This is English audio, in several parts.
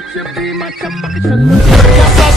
Sasha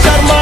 Sharma.